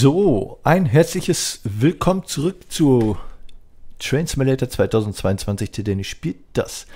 So, ein herzliches Willkommen zurück zu Train Simulator 2022. Denn ich spielt das.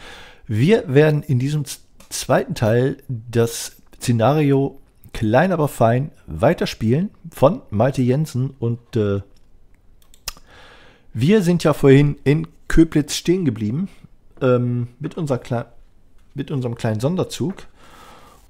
Wir werden in diesem zweiten Teil das Szenario Klein aber fein weiterspielen von Malte Jensen und äh, wir sind ja vorhin in Köblitz stehen geblieben ähm, mit, unser mit unserem kleinen Sonderzug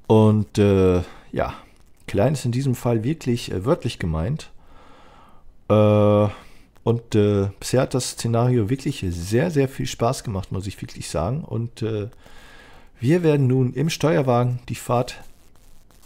und äh, ja, klein ist in diesem Fall wirklich äh, wörtlich gemeint. Äh, und äh, bisher hat das Szenario wirklich sehr, sehr viel Spaß gemacht, muss ich wirklich sagen. Und äh, wir werden nun im Steuerwagen die Fahrt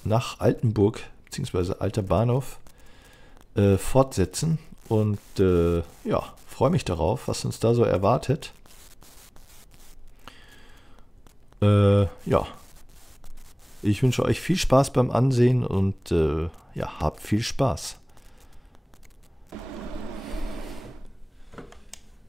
nach Altenburg bzw. Alter Bahnhof äh, fortsetzen. Und äh, ja, freue mich darauf, was uns da so erwartet. Ja, ich wünsche euch viel Spaß beim Ansehen und äh, ja, habt viel Spaß.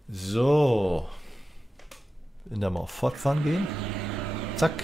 So. Wenn da mal Fortfahren gehen. Zack.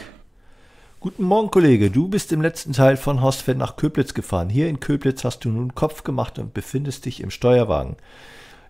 Guten Morgen, Kollege. Du bist im letzten Teil von Horstfeld nach Köblitz gefahren. Hier in Köblitz hast du nun Kopf gemacht und befindest dich im Steuerwagen.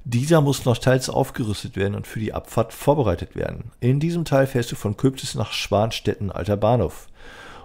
Dieser muss noch teils aufgerüstet werden und für die Abfahrt vorbereitet werden. In diesem Teil fährst du von Köblitz nach Schwanstetten, alter Bahnhof.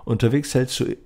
Unterwegs hältst du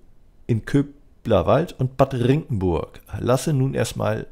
in Köblerwald und Bad Rinkenburg. Lasse nun erstmal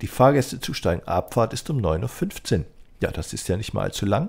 die Fahrgäste zusteigen. Abfahrt ist um 9.15 Uhr. Ja, das ist ja nicht mal allzu lang.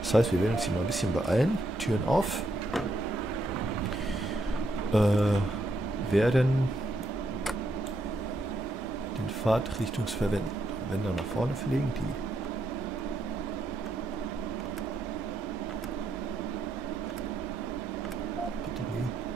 Das heißt, wir werden uns hier mal ein bisschen beeilen. Türen auf. Äh, werden den Fahrtrichtungsverwender nach vorne verlegen. Die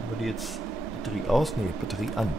Haben wir die jetzt Batterie aus? Ne, Batterie an.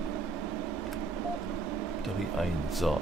Batterie ein. So.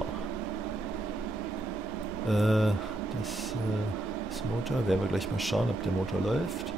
Äh, das, äh, das Motor. Werden wir gleich mal schauen, ob der Motor läuft.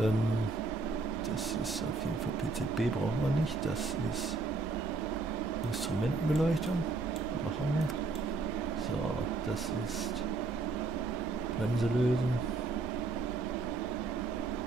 Ähm, das ist auf jeden Fall PCB brauchen wir nicht. Das ist Instrumentenbeleuchtung. Machen wir. So, das ist Bremse lösen.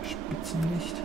Spitzenlicht.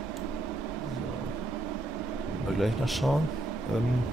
Wir gleich nachschauen. Ähm,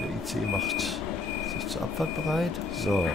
der IC macht sich zur Abfahrt bereit. So.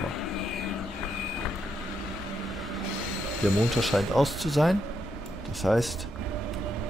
Der Motor scheint aus zu sein. Das heißt,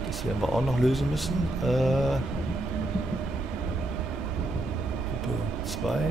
das werden wir auch noch lösen müssen. Äh, Gruppe 2. Der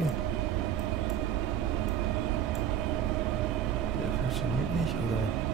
funktioniert nicht, oder?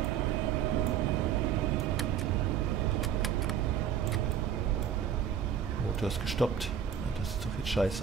Motor ist gestoppt. Das ist doch jetzt scheiße.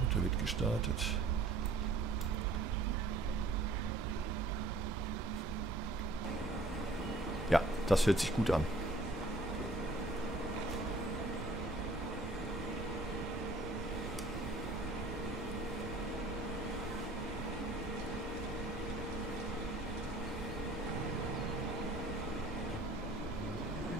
Motor wird gestartet. Ja, das hört sich gut an.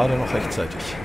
Gerade noch rechtzeitig.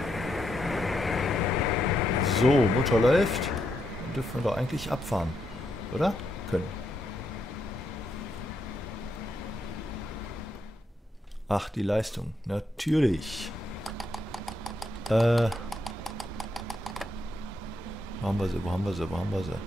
So, Motor läuft. Dann dürfen wir doch eigentlich abfahren. Oder? Können. Ach, die Leistung. Natürlich. Äh. Wo haben wir sie? Wo haben wir sie? Wo haben wir sie?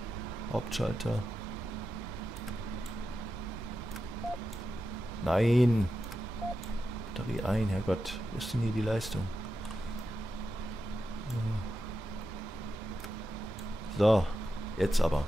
Hauptschalter. Nein. Batterie ein, Herrgott. Wo ist denn hier die Leistung? So, jetzt aber.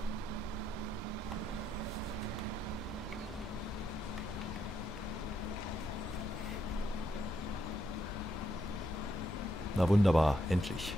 Na wunderbar, endlich.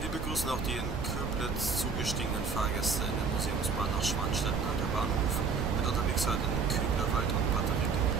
Wir begrüßen auch die in Köblitz zugestiegenen Fahrgäste in der Museumsbahn nach Schwanstetten Alter Bahnhof mit Unterwegsheit in Köblerwald und Bad Recklinburg.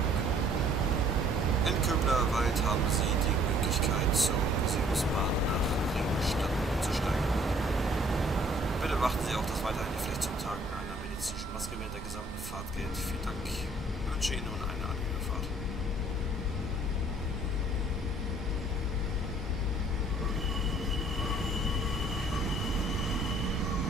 In Köblerwald haben Sie die Möglichkeit, zur Museumsbahn nach Ringstadt umzusteigen. Bitte beachten Sie auch, dass weiterhin die Pflicht zum Tragen einer medizinischen Maske während der gesamten Fahrt gilt. Vielen Dank. Ich wünsche Ihnen nun eine angenehme Fahrt.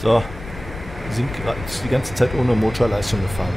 So, wir sind die ganze Zeit ohne Motorleistung gefahren.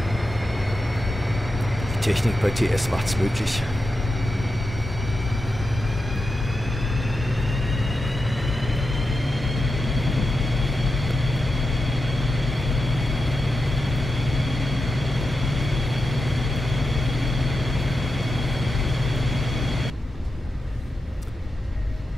Die Technik bei TS macht es möglich.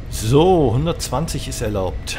So, 120 ist erlaubt.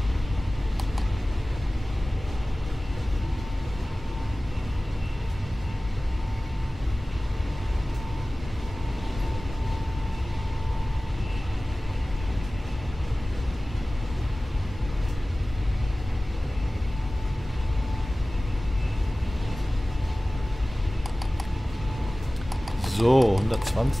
So, 120,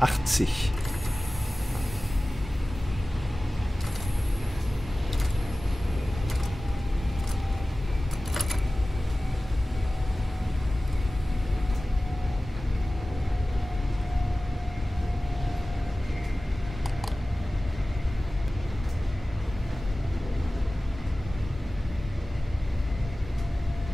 ach, 80.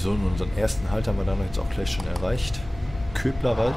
So, unseren ersten Halt haben wir dann jetzt auch gleich schon erreicht. Köblerwald.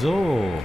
So.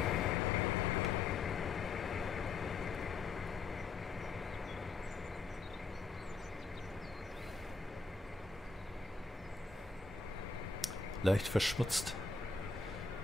Leicht verschmutzt.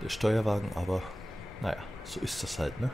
Der Steuerwagen, aber naja, so ist das halt, ne?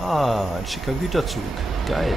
Ah, ein schicker Güterzug. Geil.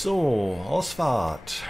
So, Ausfahrt.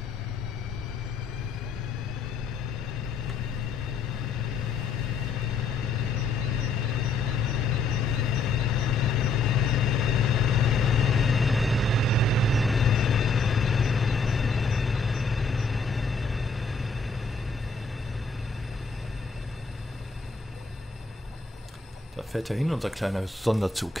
Fährt er hin, unser kleiner Sonderzug.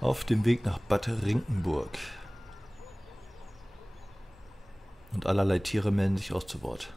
Auf dem Weg nach Bad Rinkenburg. Und allerlei Tiere melden sich aus zu Wort.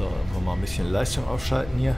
So, dann wollen wir mal ein bisschen Leistung aufschalten hier.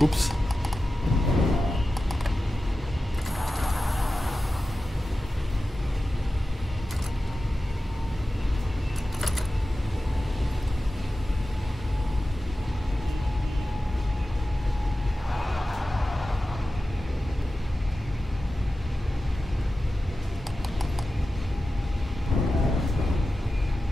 Упс.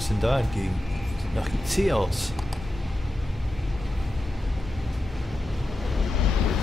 Uns denn da entgegen? Sieht nach IC aus.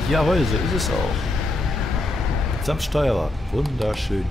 Jawohl, so ist es auch. Samt Steuerrad. Wunderschön.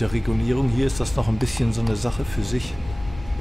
der Regulierung hier ist das noch ein bisschen so eine Sache für sich.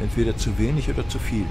Entweder zu wenig oder zu viel.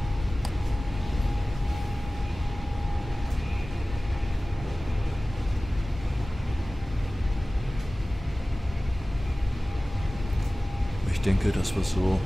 Ich denke, das war so.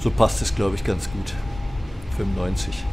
So passt es, glaube ich, ganz gut. 95.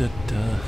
da, da.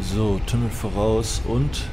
So, Tunnel voraus und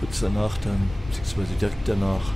kurz danach dann, beziehungsweise direkt danach.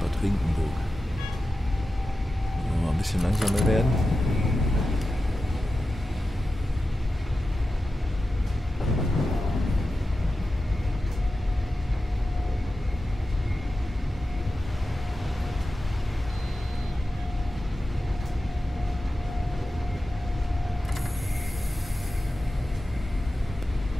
Bad Winkenburg. Mal ein bisschen langsamer werden.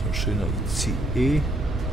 So ein schöner ICE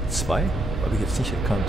2. Habe ich jetzt nicht erkannt.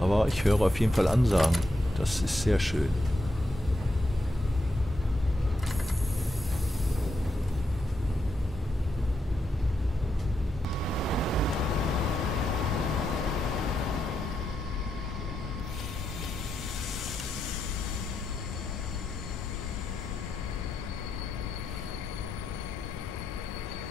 Aber ich höre auf jeden Fall Ansagen. Das ist sehr schön.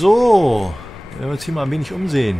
So, werden wir uns hier mal ein wenig umsehen.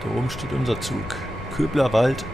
Da oben steht unser Zug. Köblerwald,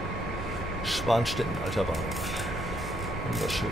Schwanstetten, Alter Bahnhof. Wunderschön.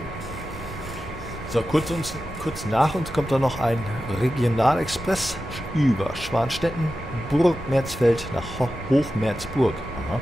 So, kurz, uns, kurz nach uns kommt da noch ein Regionalexpress über Schwanstetten, Burg Merzfeld nach Ho Hochmerzburg. Aha.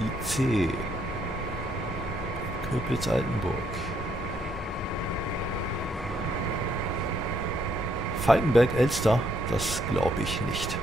IC. Köblitz-Altenburg. Falkenberg-Elster, das glaube ich nicht.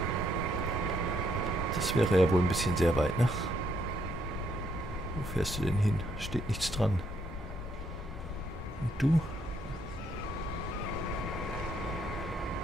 Das wäre ja wohl ein bisschen sehr weit, ne? Wo fährst du denn hin? Steht nichts dran. Und du?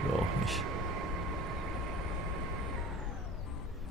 Ja, auch nicht.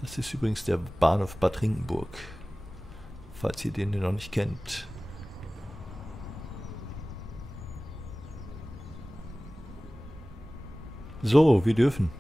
Das ist übrigens der Bahnhof Bad Rinkenburg. Falls ihr den noch nicht kennt. So, wir dürfen.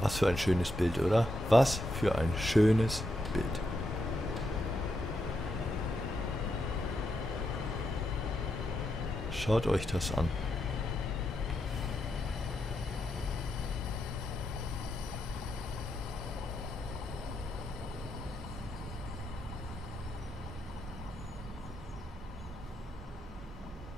Was für ein schönes Bild, oder? Was für ein schönes Bild. Schaut euch das an.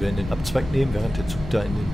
Wir werden den Abzweig nehmen, während der Zug da in den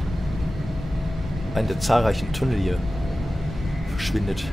einen der zahlreichen Tunnel hier verschwindet.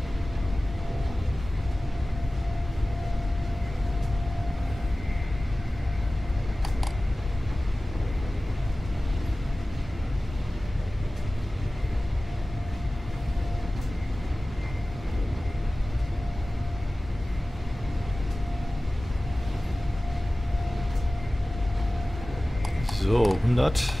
So, 100.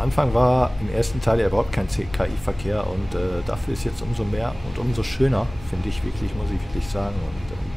Anfang war im ersten Teil ja überhaupt kein KI-Verkehr und äh, dafür ist jetzt umso mehr und umso schöner, finde ich wirklich, muss ich wirklich sagen. Und ähm,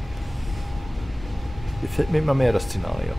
gefällt mir immer mehr das Szenario.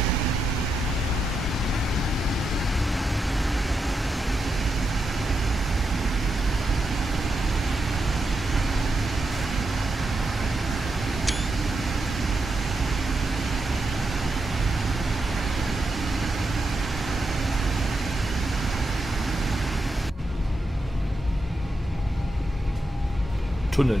Tunnel.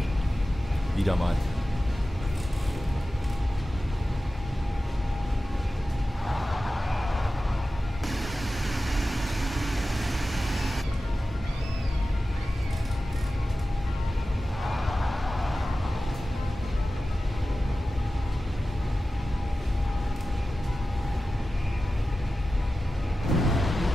Wieder mal.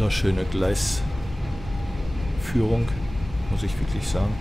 Wunderschöne Gleisführung, muss ich wirklich sagen.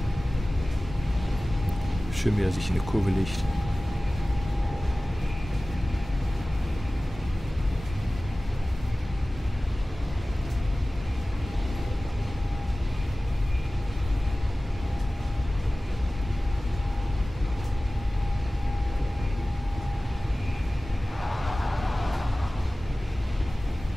Schön, wie er sich in die Kurve legt.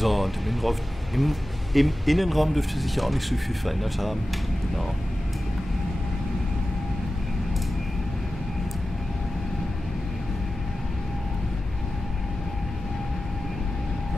So, und im Innenraum, im, im Innenraum dürfte sich ja auch nicht so viel verändert haben. Genau.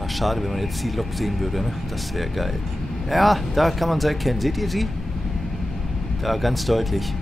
Ach, schade, wenn man jetzt die Lok sehen würde. Ne? Das wäre geil. Ja, da kann man sie erkennen. Seht ihr sie? Da ganz deutlich.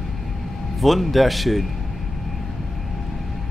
Wunderschön.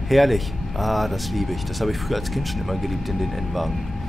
Herrlich. Ah, das liebe ich. Das habe ich früher als Kind schon immer geliebt in den N-Wagen.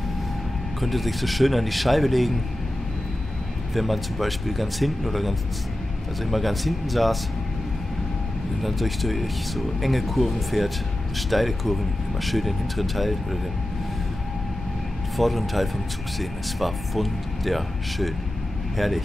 Konnte sich so schön an die Scheibe legen, wenn man zum Beispiel ganz hinten oder ganz, also immer ganz hinten saß und dann durch, durch so enge Kurven fährt, steile Kurven, immer schön den hinteren Teil oder den vorderen Teil vom Zug sehen. Es war wunderschön. Herrlich.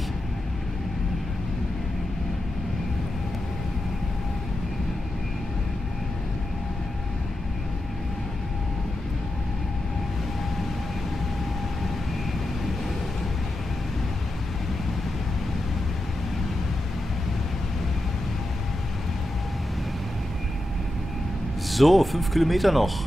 So, fünf Kilometer noch.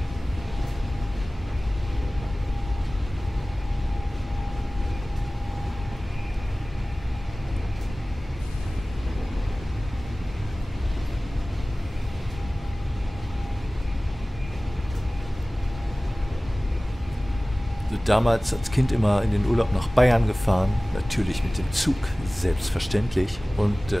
Damals als Kind immer in den Urlaub nach Bayern gefahren, natürlich mit dem Zug, selbstverständlich. Und äh,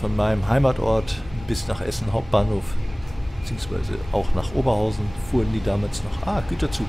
von meinem Heimatort bis nach Essen Hauptbahnhof, beziehungsweise auch nach Oberhausen, fuhren die damals noch, ah, Güterzug.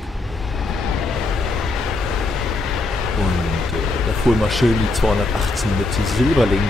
Und äh, da fuhr immer schön die 218 mit Silberling.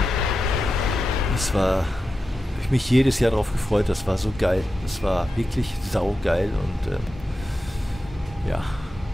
Das war, mich jedes Jahr darauf gefreut, das war so geil. Das war wirklich saugeil und ähm, ja,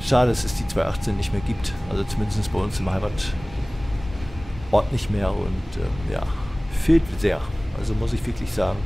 schade, dass es die 218 nicht mehr gibt. Also zumindest bei uns im Heimatort nicht mehr und ähm, ja, fehlt sehr. Also muss ich wirklich sagen,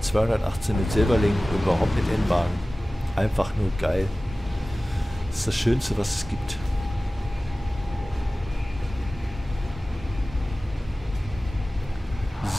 218 mit Silberling, überhaupt mit N-Wagen. Einfach nur geil. Das ist das Schönste, was es gibt.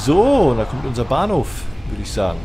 So, da kommt unser Bahnhof, würde ich sagen.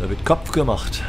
Da wird Kopf gemacht.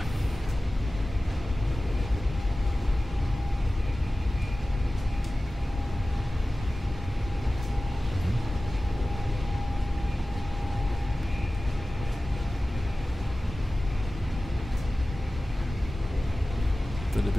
Eine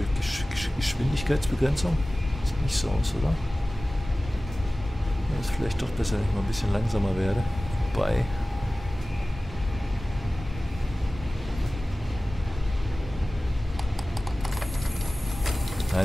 Geschwindigkeitsbegrenzung? Sieht nicht so aus, oder? Ja, ist vielleicht doch besser, wenn ich mal ein bisschen langsamer werde. Wobei,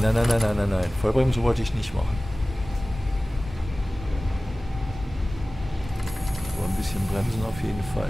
Nein, nein, nein, nein, nein, nein, nein. Vollbremse wollte ich nicht machen. Aber ein bisschen bremsen auf jeden Fall.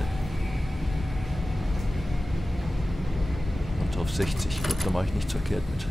Und auf 60. Ich glaube, da mache ich nichts verkehrt mit.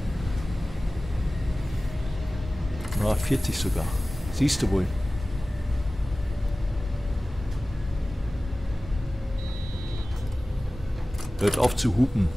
Na, 40 sogar. Siehst du wohl. Hört auf zu hupen.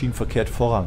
Schienenverkehr Vorrang.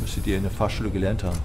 Müsstet ihr in der Fahrschule gelernt haben.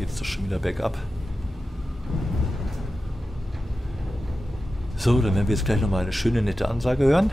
Jetzt doch schon wieder bergab. So, dann werden wir jetzt gleich nochmal eine schöne, nette Ansage hören.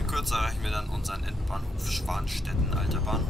In Kürze erreichen wir dann unseren Endbahnhof Schwanstetten, Alter Bahnhof.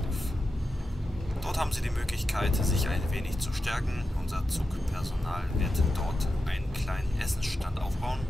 Dort haben Sie die Möglichkeit, sich ein wenig zu stärken. Unser Zugpersonal wird dort einen kleinen Essensstand aufbauen.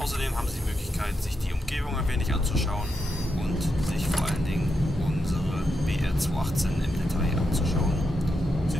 Außerdem haben Sie die Möglichkeit, sich die Umgebung ein wenig anzuschauen und sich vor allen Dingen unsere BR218 im Detail anzuschauen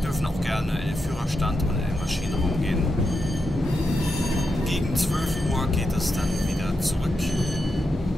dürfen auch gerne in den Führerstand und in den Maschinenraum gehen. Gegen 12 Uhr geht es dann wieder zurück.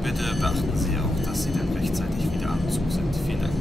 Bitte beachten Sie auch, dass Sie dann rechtzeitig wieder am Zug sind. Vielen Dank.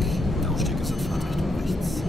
Der Aufstieg ist in Fahrtrichtung rechts.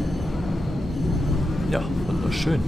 Ja, wunderschön.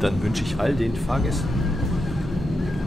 Dann wünsche ich all den Fahrgästen,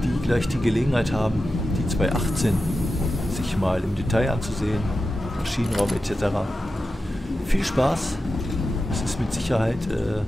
die gleich die Gelegenheit haben, die 218 sich mal im Detail anzusehen, Maschinenraum etc. Viel Spaß ist mit Sicherheit äh,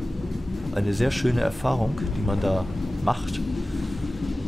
eine sehr schöne Erfahrung, die man da macht.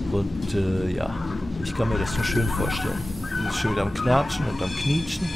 Und äh, ja, ich kann mir das nur schön vorstellen. Es ist schön am Knatschen und am Knietschen.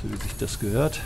So wie sich das gehört.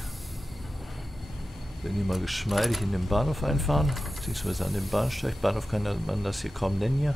Wenn die mal geschmeidig in den Bahnhof einfahren, beziehungsweise an den Bahnsteig. Bahnhof kann man das hier kaum nennen hier.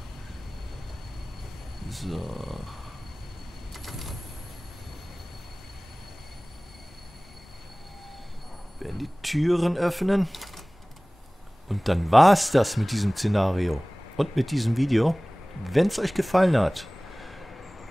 So. Werden die Türen öffnen. Und dann war es das mit diesem Szenario und mit diesem Video. Wenn es euch gefallen hat,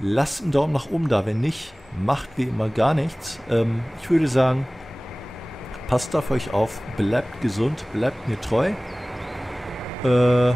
lasst einen Daumen nach oben da. Wenn nicht, macht wie immer gar nichts. Ähm, ich würde sagen, passt auf euch auf, bleibt gesund, bleibt mir treu. Äh,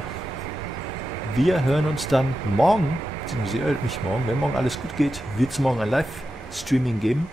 wir hören uns dann morgen, beziehungsweise ihr mich morgen, wenn morgen alles gut geht, wird es morgen ein Live-Streaming geben.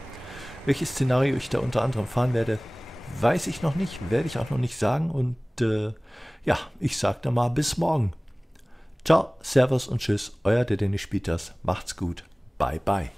Welches Szenario ich da unter anderem fahren werde, weiß ich noch nicht, werde ich auch noch nicht sagen. Und äh, ja, ich sage dann mal bis morgen. Ciao, Servus und Tschüss, euer der Dennis Spieters. Macht's gut. Bye, bye.